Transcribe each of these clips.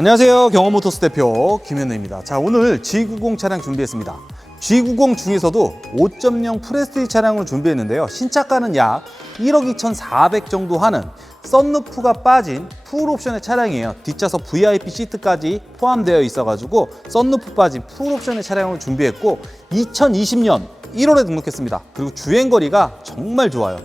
안녕하세요. 경험모터스 대표 김현우입니다. 자, 오늘 G90 차량 준비했습니다. G90 중에서도 5.0 프레스티지 차량을 준비했는데요. 신차가는 약 1억 2,400 정도 하는 썬루프가 빠진 풀 옵션의 차량이에요. 뒷좌석 VIP 시트까지 포함되어 있어가지고 썬루프 빠진 풀 옵션의 차량을 준비했고 2020년 1월에 등록했습니다. 그리고 주행거리가 정말 좋아요.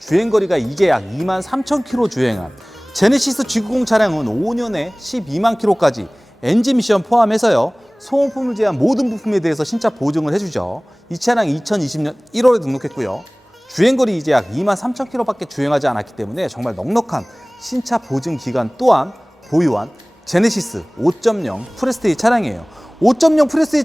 주행거리가 이제 약 2만 3천 킬로 주행한 제네시스 G90 차량은 5년에 12만 킬로까지 엔진 미션 포함해서요. 소모품을 제한 모든 부품에 대해서 신차 보증을 해주죠. 이 차량 2020년 1월에 등록했고요. 주행거리 이제 약 2만 3천 킬로밖에 주행하지 않았기 때문에 정말 넉넉한 신차 보증 기간 또한 보유한 제네시스 5.0 프레스테이 차량이에요. 5.0 프레스테이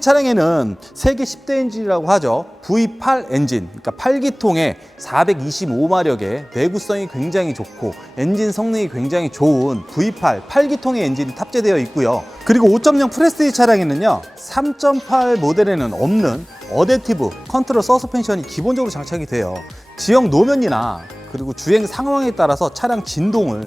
차량에는 세계 10대 엔진이라고 하죠. V8 엔진, 그러니까 8기통에 425마력의 내구성이 굉장히 좋고 엔진 성능이 굉장히 좋은 V8 8기통의 엔진이 탑재되어 있고요. 그리고 5.0 프레스테이 차량에는요. 3.8 모델에는 없는 어댑티브 컨트롤 서스펜션이 기본적으로 장착이 돼요. 지역 노면이나 그리고 주행 상황에 따라서 차량 진동을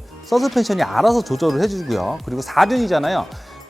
서스펜션이 알아서 조절을 해주고요. 그리고 4륜이잖아요.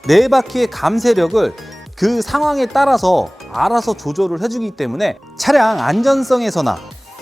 네 바퀴의 감세력을 그 상황에 따라서 알아서 조절을 해주기 때문에 차량 안전성에서나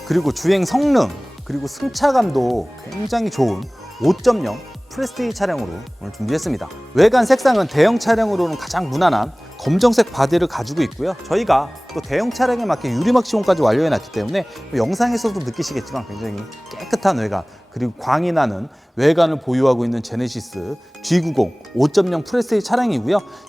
그리고 주행 성능 그리고 승차감도 굉장히 좋은 5.0 프레스티지 차량으로 오늘 준비했습니다. 외관 색상은 대형 차량으로는 가장 무난한 검정색 바디를 가지고 있고요. 저희가 또 대형 차량에 맞게 유리막 시공까지 완료해 놨기 때문에 뭐 영상에서도 느끼시겠지만 굉장히 깨끗한 외관 그리고 광이 나는 외관을 보유하고 있는 제네시스 G90 5.0 프레스티지 차량이고요.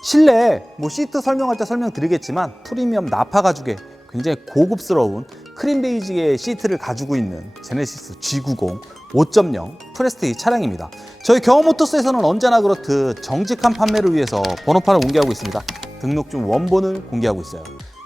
실내 뭐 시트 설명할 때 설명드리겠지만 프리미엄 나파 가죽의 굉장히 고급스러운 크림 베이지의 시트를 가지고 있는 제네시스 G90 5.0 프레스티지 차량입니다. 저희 경험모터스에서는 언제나 그렇듯 정직한 판매를 위해서 번호판을 공개하고 있습니다. 등록증 원본을 공개하고 있어요.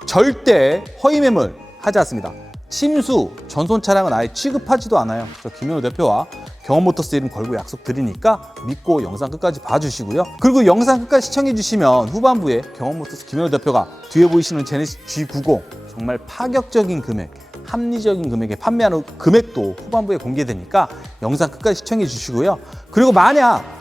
절대 허위 매물 하지 않습니다. 침수, 전손 차량은 아예 취급하지도 않아요. 저 김현우 대표와 경험모터스 이름 걸고 약속드리니까 믿고 영상 끝까지 봐주시고요. 그리고 영상 끝까지 시청해주시면 후반부에 경험모터스 김현우 대표가 뒤에 보이시는 제네시스 G90 정말 파격적인 금액, 합리적인 금액에 판매하는 금액도 후반부에 공개되니까 영상 끝까지 시청해 주시고요. 그리고 만약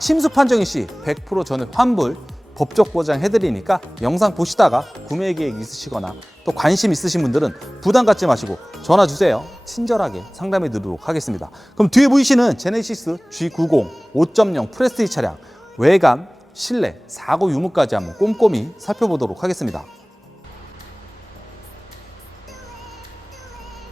침수 판정일 시100% 전액 환불 법적 보장 해드리니까 영상 보시다가 구매 계획 있으시거나 또 관심 있으신 분들은 부담 갖지 마시고 전화 주세요. 친절하게 상담해 드리도록 하겠습니다. 그럼 뒤에 보이시는 제네시스 G90 5.0 프레스티지 차량 외관, 실내, 사고 유무까지 한번 꼼꼼히 살펴보도록 하겠습니다.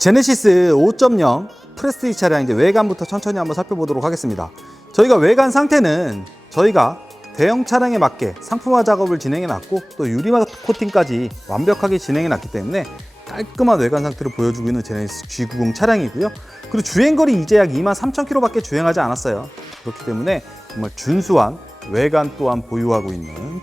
제네시스 5.0 프레스티지 차량 이제 외관부터 천천히 한번 살펴보도록 하겠습니다. 저희가 외관 상태는 저희가 대형 차량에 맞게 상품화 작업을 진행해 놨고 또 유리막 코팅까지 완벽하게 진행해 놨기 때문에 깔끔한 외관 상태를 보여주고 있는 제네시스 G90 차량이고요. 그리고 주행거리 이제 약 2만 3천 킬로밖에 주행하지 않았어요. 그렇기 때문에 정말 준수한 외관 또한 보유하고 있는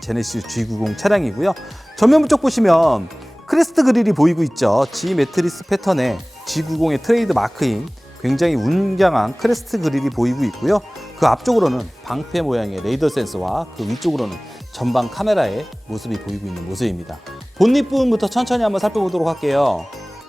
제네시스 G90 차량이고요. 전면부 쪽 보시면 크레스트 그릴이 보이고 있죠. G 매트리스 패턴의 G90의 트레이드 마크인 굉장히 웅장한 크레스트 그릴이 보이고 있고요. 그 앞쪽으로는 방패 모양의 레이더 센서와 그 위쪽으로는 전방 카메라의 모습이 보이고 있는 모습입니다. 본닛 부분부터 천천히 한번 살펴보도록 할게요.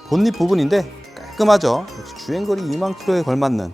본닛 부분인데 깔끔하죠. 주행거리 2만 킬로에 걸맞는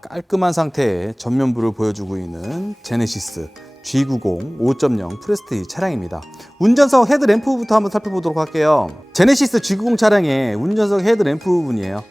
깔끔한 상태의 전면부를 보여주고 있는 제네시스 G90 5.0 프레스티지 차량입니다. 운전석 헤드램프부터 한번 살펴보도록 할게요. 제네시스 G90 차량의 운전석 헤드램프 부분이에요.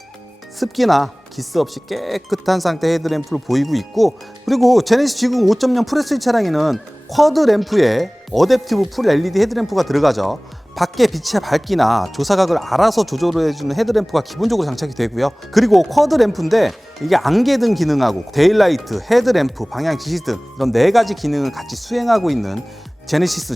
습기나 기스 없이 깨끗한 상태 헤드램프를 보이고 있고 그리고 제네시스 G90 5.0 프레스티지 차량에는 쿼드 램프에 어댑티브 풀 LED 헤드램프가 들어가죠. 밖에 빛의 밝기나 조사각을 알아서 조절해주는 헤드램프가 기본적으로 장착이 되고요. 그리고 쿼드 램프인데 이게 안개등 기능하고 데일라이트, 헤드램프, 방향 지시등 이런 네 가지 기능을 같이 수행하고 있는 제네시스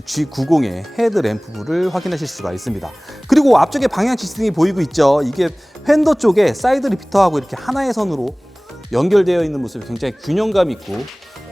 G90의 헤드램프를 확인하실 수가 있습니다. 그리고 앞쪽에 방향 지시등이 보이고 있죠. 이게 팬더 쪽에 사이드 리피터하고 이렇게 하나의 선으로 연결되어 있는 모습이 굉장히 균형감 있고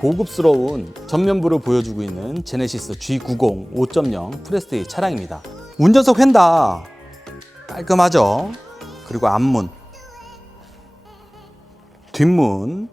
고급스러운 전면부를 보여주고 있는 제네시스 G90 5.0 프레스테이 차량입니다. 운전석 휀다 깔끔하죠. 그리고 앞문, 뒷문,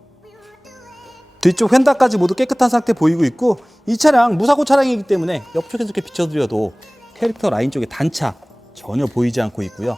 뒤쪽 휀다까지 모두 깨끗한 상태 보이고 있고 이 차량 무사고 차량이기 때문에 옆쪽에서 이렇게 비춰드려도 캐릭터 라인 쪽에 단차 전혀 보이지 않고 있고요.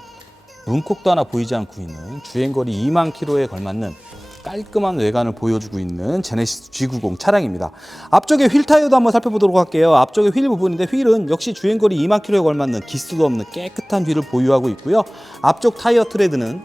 문콕도 하나 보이지 않고 있는 주행거리 2만 킬로에 걸맞는 깔끔한 외관을 보여주고 있는 제네시스 G90 차량입니다. 앞쪽에 휠 타이어도 한번 살펴보도록 할게요. 앞쪽에 휠 부분인데 휠은 역시 주행거리 2만 킬로에 걸맞는 기스도 없는 깨끗한 휠을 보유하고 있고요. 앞쪽 타이어 트레드는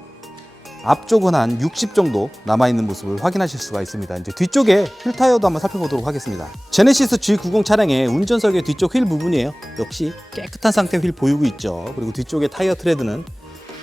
앞쪽은 한 60 정도 남아있는 모습을 확인하실 수가 있습니다. 이제 뒤쪽에 휠 타이어도 한번 살펴보도록 하겠습니다. 제네시스 G90 차량의 운전석의 뒤쪽 휠 부분이에요. 역시 깨끗한 상태 휠 보이고 있죠. 그리고 뒤쪽에 타이어 트레드는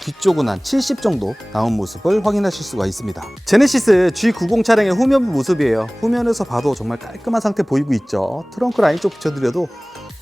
뒤쪽은 한 70 정도 나온 모습을 확인하실 수가 있습니다. 제네시스 G90 차량의 후면부 모습이에요. 후면에서 봐도 정말 깔끔한 상태 보이고 있죠. 트렁크 라인 쪽 비춰드려도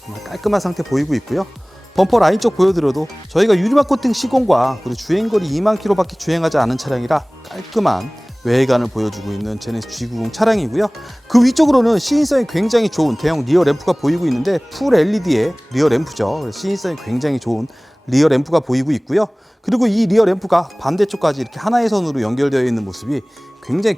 정말 깔끔한 상태 보이고 있고요. 범퍼 라인 쪽 보여드려도 저희가 유리막 코팅 시공과 그리고 주행거리 2만 킬로밖에 주행하지 않은 차량이라 깔끔한 외관을 보여주고 있는 제네시스 G90 차량이고요. 그 위쪽으로는 시인성이 굉장히 좋은 대형 리어 램프가 보이고 있는데 풀 LED의 리어 램프죠. 시인성이 굉장히 좋은 리어 램프가 보이고 있고요. 그리고 이 리어 램프가 반대쪽까지 이렇게 하나의 선으로 연결되어 있는 모습이 굉장히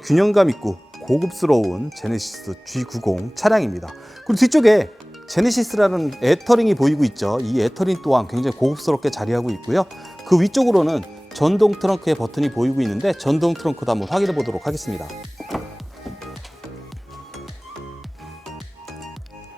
균형감 있고 고급스러운 제네시스 G90 차량입니다. 그리고 뒤쪽에 제네시스라는 애터링이 보이고 있죠. 이 애터링 또한 굉장히 고급스럽게 자리하고 있고요. 그 위쪽으로는 전동 트렁크의 버튼이 보이고 있는데 전동 트렁크 도 한번 확인해 보도록 하겠습니다.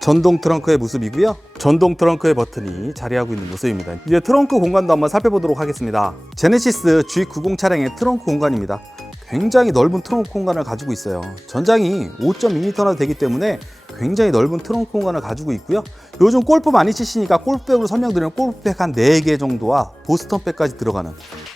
전동 트렁크의 모습이고요. 전동 트렁크의 버튼이 자리하고 있는 모습입니다. 이제 트렁크 공간도 한번 살펴보도록 하겠습니다. 제네시스 G90 차량의 트렁크 공간입니다. 굉장히 넓은 트렁크 공간을 가지고 있어요. 전장이 5.2m나 되기 때문에 굉장히 넓은 트렁크 공간을 가지고 있고요. 요즘 골프 많이 치시니까 골프백으로 설명드리면 골프백 한 4개 정도와 보스턴백까지 들어가는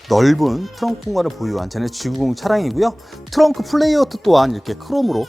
넓은 트렁크 공간을 보유한 제네시스 G90 차량이고요. 트렁크 플레이어트 또한 이렇게 크롬으로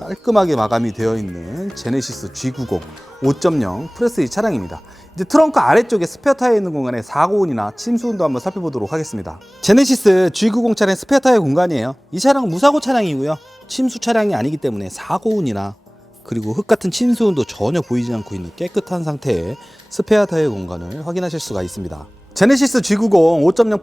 깔끔하게 마감이 되어 있는 제네시스 G90 5.0 프레스리 차량입니다. 이제 트렁크 아래쪽에 스페어 타이어 있는 공간에 사고운이나 침수운도 한번 살펴보도록 하겠습니다. 제네시스 G90 차량 스페어 타이어 공간이에요. 이 차량은 무사고 차량이고요. 침수 차량이 아니기 때문에 사고운이나 그리고 흙 같은 침수운도 전혀 보이지 않고 있는 깨끗한 상태의 스페어 타이어 공간을 확인하실 수가 있습니다. 제네시스 G90 5.0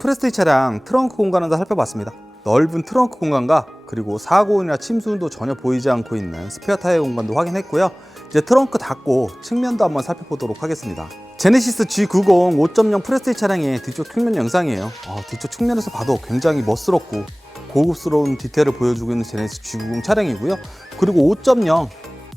프레스티 차량 트렁크 공간을 다 살펴봤습니다. 넓은 트렁크 공간과 그리고 사고운이나 침수운도 전혀 보이지 않고 있는 스페어 타이어 공간도 확인했고요. 이제 트렁크 닫고 측면도 한번 살펴보도록 하겠습니다. 제네시스 G90 5.0 프레스티 차량의 뒤쪽 측면 영상이에요. 어, 뒤쪽 측면에서 봐도 굉장히 멋스럽고 고급스러운 디테일을 보여주고 있는 제네시스 G90 차량이고요. 그리고 5.0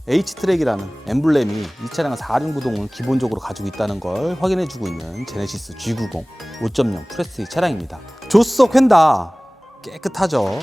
H트랙이라는 엠블렘이 이 차량은 4륜 구동을 기본적으로 가지고 있다는 걸 확인해주고 있는 제네시스 G90 5.0 프레스티 차량입니다. 조수석 휀다 깨끗하죠.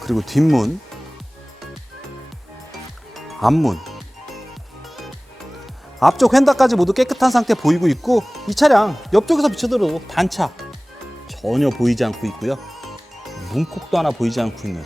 그리고 뒷문, 앞문, 앞쪽 휀다까지 모두 깨끗한 상태 보이고 있고 이 차량 옆쪽에서 비춰들어도 단차 전혀 보이지 않고 있고요. 문콕도 하나 보이지 않고 있는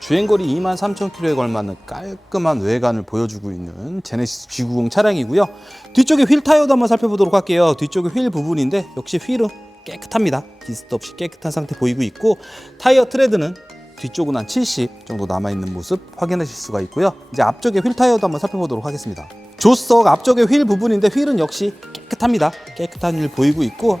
주행거리 2만 3천 킬로에 걸맞는 깔끔한 외관을 보여주고 있는 제네시스 G90 차량이고요. 뒤쪽에 휠 타이어도 한번 살펴보도록 할게요. 뒤쪽에 휠 부분인데 역시 휠은 깨끗합니다. 디스트 없이 깨끗한 상태 보이고 있고 타이어 트레드는 뒤쪽은 한 70 정도 남아있는 모습 확인하실 수가 있고요. 이제 앞쪽에 휠 타이어도 한번 살펴보도록 하겠습니다. 조수석 앞쪽에 휠 부분인데 휠은 역시 깨끗합니다. 깨끗한 휠 보이고 있고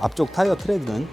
앞쪽 타이어 트레드는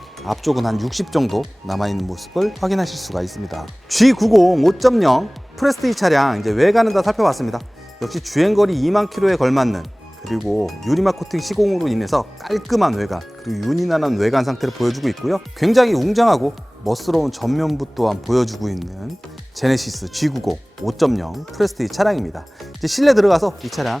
앞쪽은 한 60 정도 남아있는 모습을 확인하실 수가 있습니다. G90 5.0 프레스티지 차량 이제 외관은 다 살펴봤습니다. 역시 주행거리 2만 킬로에 걸맞는 그리고 유리막 코팅 시공으로 인해서 깔끔한 외관 그리고 윤희난한 외관 상태를 보여주고 있고요. 굉장히 웅장하고 멋스러운 전면부 또한 보여주고 있는 제네시스 G90 5.0 프레스티지 차량입니다. 이제 실내 들어가서 이 차량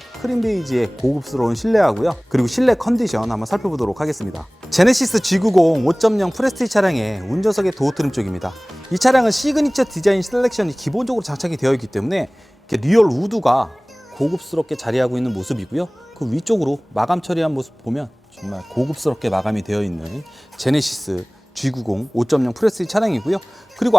크림 베이지의 고급스러운 실내하고요. 그리고 실내 컨디션 한번 살펴보도록 하겠습니다. 제네시스 G90 5.0 프레스티지 차량의 운전석의 도어 트림 쪽입니다. 이 차량은 시그니처 디자인 셀렉션이 기본적으로 장착이 되어 있기 때문에 리얼 우드가 고급스럽게 자리하고 있는 모습이고요. 그 위쪽으로 마감 처리한 모습 보면 정말 고급스럽게 마감이 되어 있는 제네시스 G90 5.0 프레스티 차량이고요. 그리고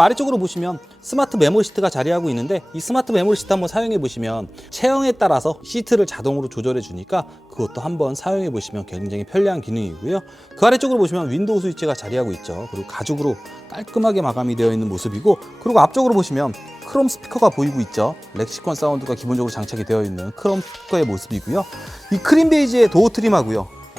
아래쪽으로 보시면 스마트 메모 시트가 자리하고 있는데 이 스마트 메모 시트 한번 사용해 보시면 체형에 따라서 시트를 자동으로 조절해 주니까 그것도 한번 사용해 보시면 굉장히 편리한 기능이고요. 그 아래쪽으로 보시면 윈도우 스위치가 자리하고 있죠. 그리고 가죽으로 깔끔하게 마감이 되어 있는 모습이고 그리고 앞쪽으로 보시면 크롬 스피커가 보이고 있죠. 렉시콘 사운드가 기본적으로 장착이 되어 있는 크롬 스피커의 모습이고요. 이 크림 베이지의 도어 트림하고요.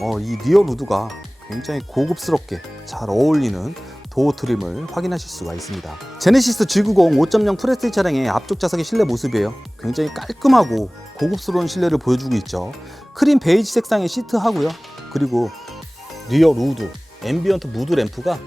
어, 이 리어 루드가 굉장히 고급스럽게 잘 어울리는 도어 트림을 확인하실 수가 있습니다. 제네시스 G90 5.0 프레스티 차량의 앞쪽 좌석의 실내 모습이에요. 굉장히 깔끔하고 고급스러운 실내를 보여주고 있죠. 크림 베이지 색상의 시트하고요. 그리고 리어 루드 앰비언트 무드 램프가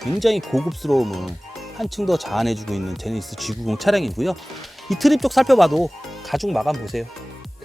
굉장히 고급스러움을 한층 더 자아내주고 있는 제네시스 G90 차량이고요. 이 트립 쪽 살펴봐도 가죽 마감 보세요.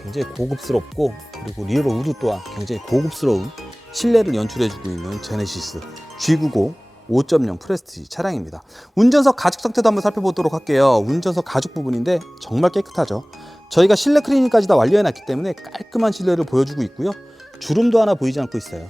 굉장히 고급스럽고 그리고 리어 우드 또한 굉장히 고급스러운 실내를 연출해주고 있는 제네시스 G90 5.0 프레스티지 차량입니다. 운전석 가죽 상태도 한번 살펴보도록 할게요. 운전석 가죽 부분인데 정말 깨끗하죠. 저희가 실내 클리닝까지 다 완료해놨기 때문에 깔끔한 실내를 보여주고 있고요. 주름도 하나 보이지 않고 있어요.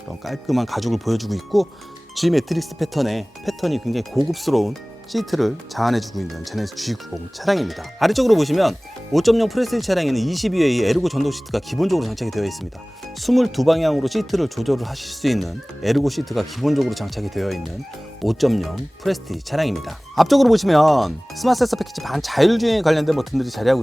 그런 깔끔한 가죽을 보여주고 있고 G 매트릭스 패턴의 패턴이 굉장히 고급스러운 시트를 자아내주고 있는 제네시스 G90 차량입니다. 아래쪽으로 보시면 5.0 프레스티 차량에는 22회의 에르고 전동 시트가 기본적으로 장착이 되어 있습니다. 22방향으로 시트를 조절을 하실 수 있는 에르고 시트가 기본적으로 장착이 되어 있는 5.0 프레스티 차량입니다. 앞쪽으로 보시면 스마트 센서 패키지 반 자율주행에 관련된 버튼들이 자리하고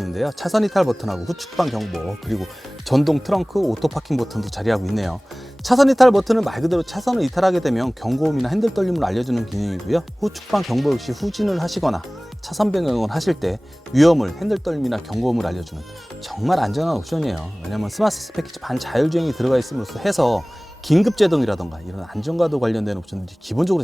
있는데요. 차선 이탈 버튼하고 후측방 경보 그리고 전동 트렁크 오토 파킹 버튼도 자리하고 있네요. 차선 이탈 버튼은 말 그대로 차선을 이탈하게 되면 경고음이나 핸들 떨림을 알려주는 기능이고요. 후측방 경보 역시 후진을 하시거나 차선 변경을 하실 때 위험을 핸들 떨림이나 경고음을 알려주는 정말 안전한 옵션이에요. 왜냐하면 스마트 센서 패키지 반 자율주행이 들어가 있음으로써 해서 긴급 제동이라던가 이런 안전과도 관련된 옵션들이 기본적으로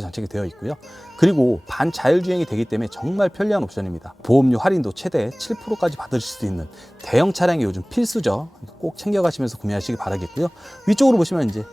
장착이 되어 있고요. 그리고 반자율주행이 되기 때문에 정말 편리한 옵션입니다. 보험료 할인도 최대 7%까지 받으실 수 있는 대형 차량이 요즘 필수죠. 꼭 챙겨가시면서 구매하시기 바라겠고요. 위쪽으로 보시면 이제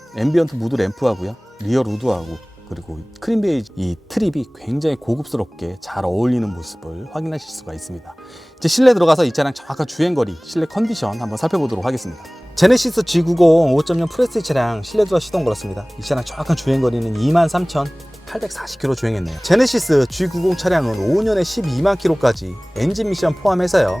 앰비언트 무드 램프하고요. 리어 루드하고 그리고 크림 베이지 이 트립이 굉장히 고급스럽게 잘 어울리는 모습을 확인하실 수가 있습니다. 이제 실내 들어가서 이 차량 정확한 주행거리, 실내 컨디션 한번 살펴보도록 하겠습니다. 제네시스 G90 5.0 프레스티 차량 실내 들어 시동 걸었습니다. 이 차량 정확한 주행거리는 23,840km 주행했네요. 제네시스 G90 차량은 5년에 12만 km까지 엔진 미션 포함해서요.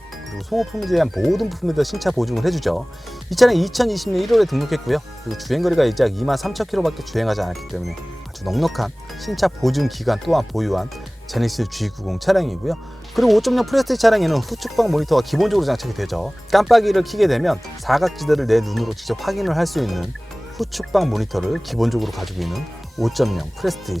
그리고 소모품에 대한 모든 부품에 대한 신차 보증을 해주죠. 이 차량 2020년 1월에 등록했고요. 그리고 주행거리가 이제 약 2만 3천 km밖에 주행하지 않았기 때문에 아주 넉넉한 신차 보증 기간 또한 보유한 제네시스 G90 차량이고요. 그리고 5.0 프레스티 차량에는 후측방 모니터가 기본적으로 장착이 되죠. 깜빡이를 켜게 되면 사각지대를 내 눈으로 직접 확인을 할 수 있는 후측방 모니터를 기본적으로 가지고 있는 5.0 프레스티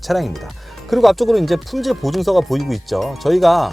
차량입니다. 그리고 앞쪽으로 이제 품질 보증서가 보이고 있죠. 저희가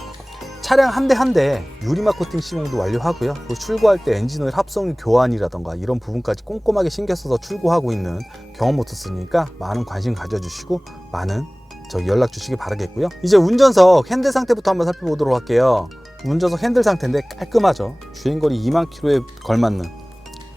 차량 한 대 한 대 유리막 코팅 시공도 완료하고요. 출고할 때 엔진오일 합성 교환이라던가 이런 부분까지 꼼꼼하게 신경 써서 출고하고 있는 경험 모터스니까 많은 관심 가져주시고 많은 저 연락 주시기 바라겠고요. 이제 운전석 핸들 상태부터 한번 살펴보도록 할게요. 운전석 핸들 상태인데 깔끔하죠. 주행거리 2만 킬로에 걸맞는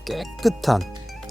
깨끗한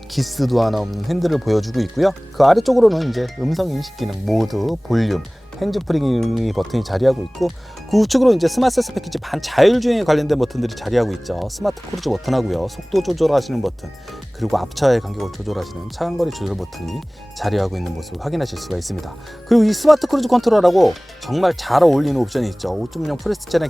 기스도 하나 없는 핸들을 보여주고 있고요. 그 아래쪽으로는 이제 음성 인식 기능, 모드, 볼륨, 핸즈프리 버튼이 자리하고 있고 그 우측으로 이제 스마트 센서 패키지 반 자율주행에 관련된 버튼들이 자리하고 있죠. 스마트 크루즈 버튼하고요. 속도 조절하시는 버튼 그리고 앞차의 간격을 조절하시는 차간거리 조절 버튼이 자리하고 있는 모습을 확인하실 수가 있습니다. 그리고 이 스마트 크루즈 컨트롤하고 정말 잘 어울리는 옵션이 있죠. 5.0 프레스티 차량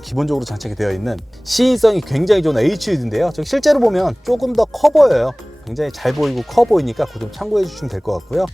기본적으로 장착이 되어 있는 시인성이 굉장히 좋은 HUD인데요. 실제로 보면 조금 더 커 보여요. 굉장히 잘 보이고 커 보이니까 그거 좀 참고해 주시면 될 것 같고요.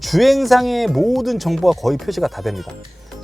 주행상의 모든 정보가 거의 표시가 다 됩니다.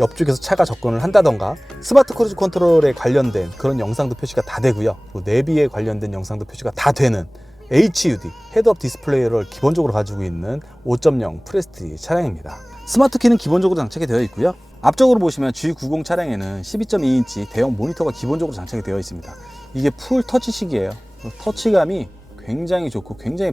옆쪽에서 차가 접근을 한다던가 스마트 크루즈 컨트롤에 관련된 그런 영상도 표시가 다 되고요. 또 내비에 관련된 영상도 표시가 다 되는 HUD 헤드업 디스플레이를 기본적으로 가지고 있는 5.0 프레스티 차량입니다. 스마트 키는 기본적으로 장착이 되어 있고요. 앞쪽으로 보시면 G90 차량에는 12.2인치 대형 모니터가 기본적으로 장착이 되어 있습니다. 이게 풀 터치식이에요. 터치감이 굉장히 좋고 굉장히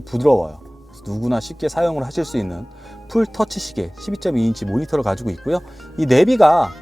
부드러워요. 누구나 쉽게 사용을 하실 수 있는 풀 터치 시계 12.2인치 모니터를 가지고 있고요. 이 내비가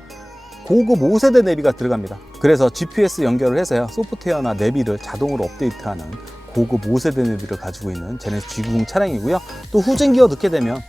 고급 5세대 내비가 들어갑니다. 그래서 GPS 연결을 해서요. 소프트웨어나 내비를 자동으로 업데이트하는 고급 5세대 내비를 가지고 있는 제네시스 G90 차량이고요. 또 후진 기어 넣게 되면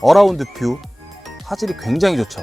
어라운드 뷰 화질이 굉장히 좋죠.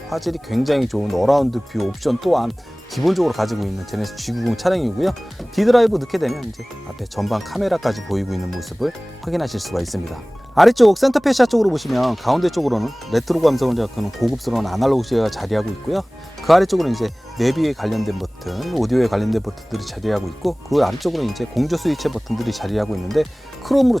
화질이 굉장히 좋은 어라운드 뷰 옵션 또한 기본적으로 가지고 있는 제네시스 G90 차량이고요. D드라이브 넣게 되면 이제 앞에 전방 카메라까지 보이고 있는 모습을 확인하실 수가 있습니다. 아래쪽 센터 페시아 쪽으로 보시면 가운데 쪽으로는 레트로 감성을 잡는 고급스러운 아날로그 시계가 자리하고 있고요. 그 아래쪽으로 이제 내비에 관련된 버튼, 오디오에 관련된 버튼들이 자리하고 있고 그 아래쪽으로 이제 공조 스위치 버튼들이 자리하고 있는데 크롬으로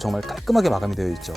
정말 깔끔하게 마감이 되어 있죠.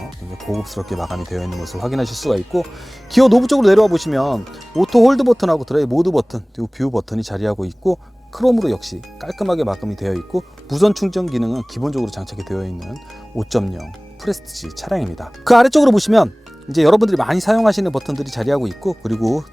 고급스럽게 마감이 되어 있는 모습을 확인하실 수가 있고 기어 노브 쪽으로 내려와 보시면 오토 홀드 버튼하고 드라이브 모드 버튼, 그리고 뷰 버튼이 자리하고 있고 크롬으로 역시 깔끔하게 마감이 되어 있고 무선 충전 기능은 기본적으로 장착이 되어 있는 5.0 프레스티지 차량입니다. 그 아래쪽으로 보시면 이제 여러분들이 많이 사용하시는 버튼들이 자리하고 있고 그리고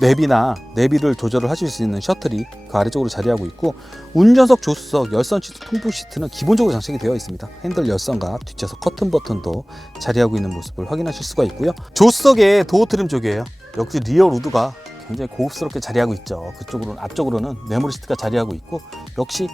내비나 내비를 조절을 하실 수 있는 셔틀이 그 아래쪽으로 자리하고 있고 운전석 조수석 열선 시트 통풍 시트는 기본적으로 장착이 되어 있습니다. 핸들 열선과 뒷좌석 커튼 버튼도 자리하고 있는 모습을 확인하실 수가 있고요. 조수석의 도어 트림 쪽이에요. 역시 리어 우드가 굉장히 고급스럽게 자리하고 있죠. 그쪽으로는 앞쪽으로는 메모리 시트가 자리하고 있고 역시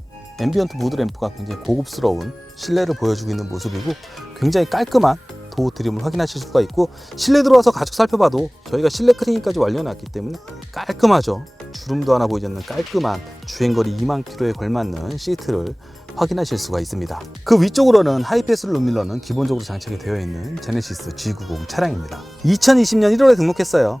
앰비언트 무드 램프가 굉장히 고급스러운 실내를 보여주고 있는 모습이고 굉장히 깔끔한 도어 트림을 확인하실 수가 있고 실내 들어와서 가죽 살펴봐도 저희가 실내 클리닝까지 완료해놨기 때문에 깔끔하죠. 주름도 하나 보이지 않는 깔끔한 주행거리 2만 킬로에 걸맞는 시트를 확인하실 수가 있습니다. 그 위쪽으로는 하이패스 룸밀러는 기본적으로 장착이 되어 있는 제네시스 G90 차량입니다. 2020년 1월에 등록했어요.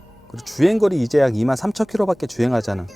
그리고 주행거리 이제 약 2만 3천 킬로밖에 주행하자는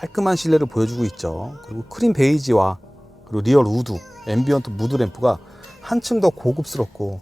깔끔한 실내를 보여주고 있죠 그리고 크림 베이지와 그리고 리얼 우드 앰비언트 무드 램프가 한층 더 고급스럽고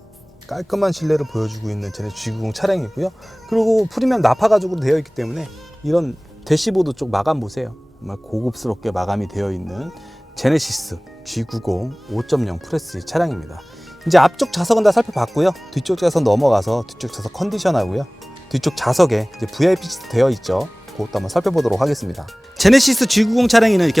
깔끔한 실내를 보여주고 있는 제네 G90 차량이고요. 그리고 프리미엄 나파 가죽으로 되어 있기 때문에 이런 대시보드 쪽 마감 보세요. 정말 고급스럽게 마감이 되어 있는 제네시스 G90 5.0 프레스 차량입니다. 이제 앞쪽 좌석은 다 살펴봤고요. 뒤쪽 좌석 넘어가서 뒤쪽 좌석 컨디션하고요. 뒤쪽 좌석에 이제 VIP 시트 되어 있죠. 그것도 한번 살펴보도록 하겠습니다. 제네시스 G90 차량에는 이렇게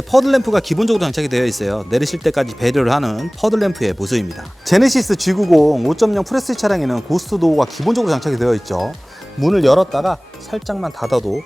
퍼들램프가 기본적으로 장착이 되어 있어요. 내리실 때까지 배려를 하는 퍼들램프의 모습입니다. 제네시스 G90 5.0 프레스 차량에는 고스트 도어가 기본적으로 장착이 되어 있죠. 문을 열었다가 살짝만 닫아도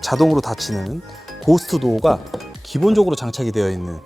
자동으로 닫히는 고스트 도어가 기본적으로 장착이 되어 있는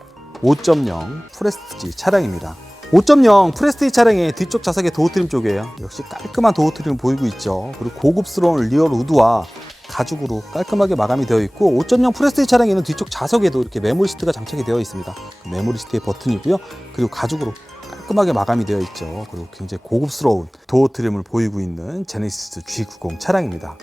5.0 프레스티지 차량입니다. 5.0 프레스티지 차량의 뒤쪽 좌석의 도어 트림 쪽이에요. 역시 깔끔한 도어 트림 보이고 있죠. 그리고 고급스러운 리얼 우드와 가죽으로 깔끔하게 마감이 되어 있고 5.0 프레스티지 차량에는 뒤쪽 좌석에도 이렇게 메모리 시트가 장착이 되어 있습니다. 그 메모리 시트의 버튼이고요. 그리고 가죽으로 깔끔하게 마감이 되어 있죠. 그리고 굉장히 고급스러운 도어 트림을 보이고 있는 제네시스 G90 차량입니다.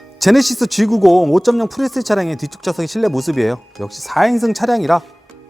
제네시스 G90 5.0 프레스티지 차량의 뒤쪽 좌석의 실내 모습이에요. 역시 4인승 차량이라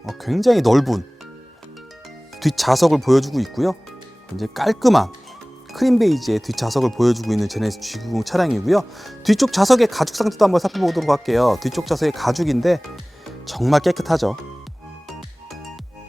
어, 굉장히 넓은 뒷좌석을 보여주고 있고요. 굉장히 깔끔한 크림 베이지의 뒷좌석을 보여주고 있는 제네시스 G90 차량이고요. 뒤쪽 좌석의 가죽 상태도 한번 살펴보도록 할게요. 뒤쪽 좌석의 가죽인데 정말 깨끗하죠.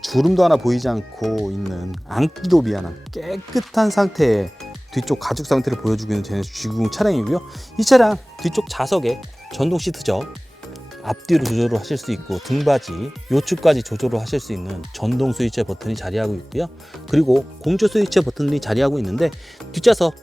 주름도 하나 보이지 않고 있는 안기도 미안한 깨끗한 상태의 뒤쪽 가죽 상태를 보여주고 있는 제네시스 G90 차량이고요. 이 차량 뒤쪽 좌석에 전동 시트죠. 앞뒤로 조절을 하실 수 있고 등받이 요축까지 조절을 하실 수 있는 전동 스위치 버튼이 자리하고 있고요. 그리고 공조 스위치 버튼이 자리하고 있는데 뒷좌석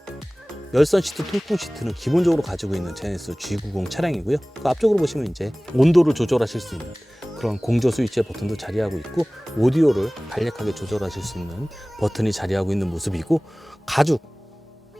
열선 시트, 통풍 시트는 기본적으로 가지고 있는 제네스 G90 차량이고요. 그 앞쪽으로 보시면 이제 온도를 조절하실 수 있는 그런 공조 스위치 버튼도 자리하고 있고 오디오를 간략하게 조절하실 수 있는 버튼이 자리하고 있는 모습이고 가죽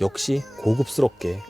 역시 고급스럽게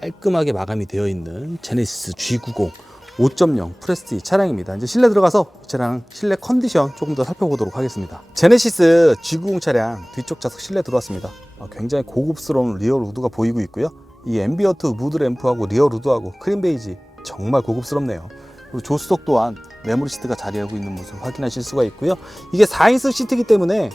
깔끔하게 마감이 되어 있는 제네시스 G90 5.0 프레스티 차량입니다. 이제 실내 들어가서 이 차량 실내 컨디션 조금 더 살펴보도록 하겠습니다. 제네시스 G90 차량 뒤쪽 좌석 실내 들어왔습니다. 아, 굉장히 고급스러운 리얼 우드가 보이고 있고요. 이 앰비어트 무드 램프하고 리얼 우드하고 크림 베이지 정말 고급스럽네요. 그리고 조수석 또한 메모리 시트가 자리하고 있는 모습 확인하실 수가 있고요. 이게 4인승 시트이기 때문에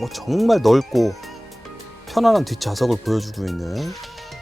어, 정말 넓고 편안한 뒷좌석을 보여주고 있는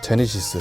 제네시스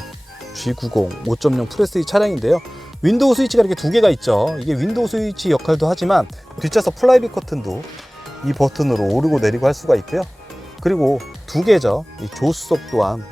G90 5.0 프레스티 차량인데요. 윈도우 스위치가 이렇게 두 개가 있죠. 이게 윈도우 스위치 역할도 하지만 뒷좌석 플라이빗 커튼도 이 버튼으로 오르고 내리고 할 수가 있고요. 그리고 두 개죠. 이 조수석 또한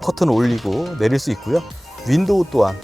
커튼을 올리고 내릴 수 있고요. 윈도우 또한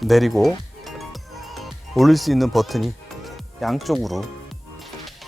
내리고 올릴 수 있는 버튼이 양쪽으로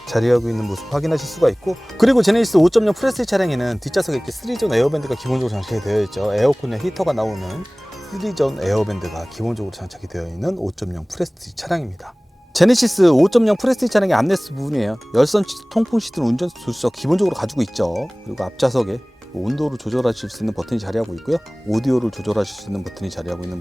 자리하고 있는 모습 확인하실 수가 있고 그리고 제네시스 5.0 프레스 차량에는 뒷좌석에 이렇게 3존 에어밴드가 기본적으로 장착이 되어 있죠. 에어컨이나 히터가 나오는 3존 에어밴드가 기본적으로 장착이 되어 있는 5.0 프레스티 차량입니다. 제네시스 5.0 프레스티 차량의 암레스 부분이에요. 열선 통풍 시트는 운전 조수석 기본적으로 가지고 있죠. 그리고 앞좌석에 온도를 조절하실 수 있는 버튼이 자리하고 있고요. 오디오를 조절하실 수 있는 버튼이 자리하고 있는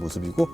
모습이고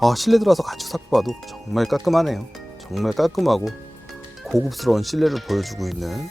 아, 실내 들어와서 같이 살펴봐도 정말 깔끔하네요. 정말 깔끔하고 고급스러운 실내를 보여주고 있는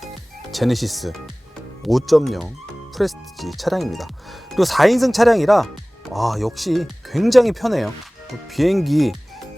제네시스 5.0 프레스티지 차량입니다. 그리고 4인승 차량이라 아, 역시 굉장히 편해요. 비행기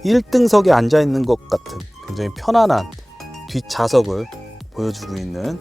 1등석에 앉아 있는 것 같은 굉장히 편안한 뒷좌석을 보여주고 있는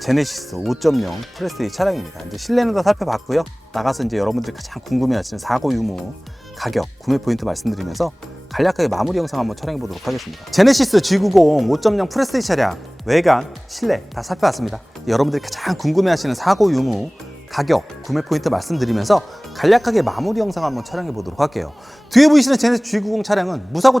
제네시스 5.0 프레스티지 차량입니다. 이제 실내는 다 살펴봤고요. 나가서 이제 여러분들이 가장 궁금해하시는 사고 유무 가격, 구매 포인트 말씀드리면서 간략하게 마무리 영상 한번 촬영해 보도록 하겠습니다. 제네시스 G90 5.0 프레스티지 차량 외관, 실내 다 살펴봤습니다. 여러분들이 가장 궁금해하시는 사고 유무 가격, 구매 포인트 말씀드리면서 간략하게 마무리 영상 한번 촬영해 보도록 할게요. 뒤에 보이시는 제네시스 G90 차량은 무사고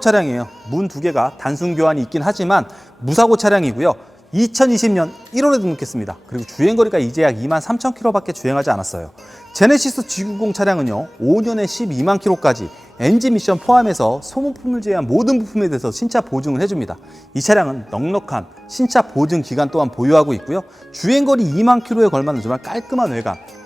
차량이에요. 문 두 개가 단순 교환이 있긴 하지만 무사고 차량이고요. 2020년 1월에 등록했습니다. 그리고 주행거리가 이제 약 2만 3천 킬로밖에 주행하지 않았어요. 제네시스 G90 차량은요, 5년에 12만 킬로까지 엔진 미션 포함해서 소모품을 제외한 모든 부품에 대해서 신차 보증을 해줍니다. 이 차량은 넉넉한 신차 보증 기간 또한 보유하고 있고요. 주행거리 2만 킬로에 걸맞는 정말 깔끔한 외관,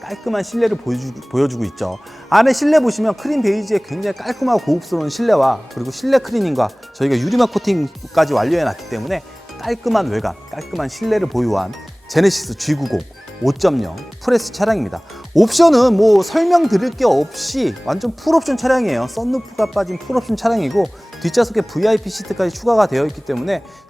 깔끔한 실내를 보여주고, 보여주고 있죠. 안에 실내 보시면 크림 베이지에 굉장히 깔끔하고 고급스러운 실내와 그리고 실내 클리닝과 저희가 유리막 코팅까지 완료해 놨기 때문에 깔끔한 외관, 깔끔한 실내를 보유한 제네시스 G90 5.0 프레스 차량입니다. 옵션은 뭐 설명 드릴 게 없이 완전 풀옵션 차량이에요. 썬루프가 빠진 풀옵션 차량이고 뒷좌석에 VIP 시트까지 추가가 되어 있기 때문에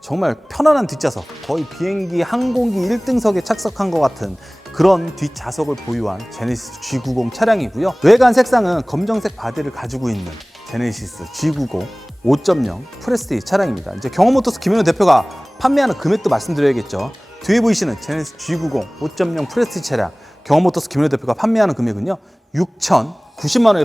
정말 편안한 뒷좌석, 거의 비행기 항공기 1등석에 착석한 것 같은 그런 뒷좌석을 보유한 제네시스 G90 차량이고요. 외관 색상은 검정색 바디를 가지고 있는 제네시스 G90 5.0 프레스티 차량입니다. 이제 경험모터스 김현우 대표가 판매하는 금액도 말씀드려야겠죠. 뒤에 보이시는 제네시스 G90 5.0 프레스티 차량 경험모터스 김현우 대표가 판매하는 금액은요 6,090만 원에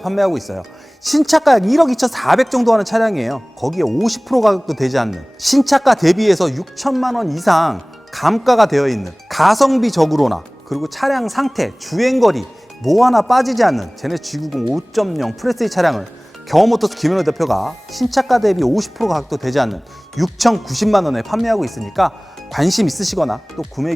판매하고 있어요. 신차가 약 1억 2,400 정도 하는 차량이에요. 거기에 50% 가격도 되지 않는 신차가 대비해서 6천만 원 이상 감가가 되어 있는 가성비 적으로나 그리고 차량 상태, 주행거리 뭐 하나 빠지지 않는 제네시스 G90 5.0 프레스티 차량을 경험모터스 김현우 대표가 신차가 대비 50% 가격도 되지 않는 6,090만 원에 판매하고 있으니까 관심 있으시거나 또 구매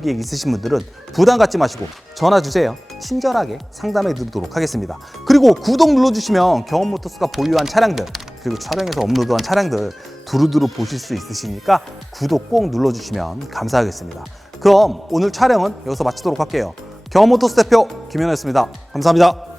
계획 있으신 분들은 부담 갖지 마시고 전화 주세요. 친절하게 상담해 드리도록 하겠습니다. 그리고 구독 눌러주시면 경험모터스가 보유한 차량들 그리고 촬영해서 업로드한 차량들 두루두루 보실 수 있으시니까 구독 꼭 눌러주시면 감사하겠습니다. 그럼 오늘 촬영은 여기서 마치도록 할게요. 경험모터스 대표 김현우였습니다. 감사합니다.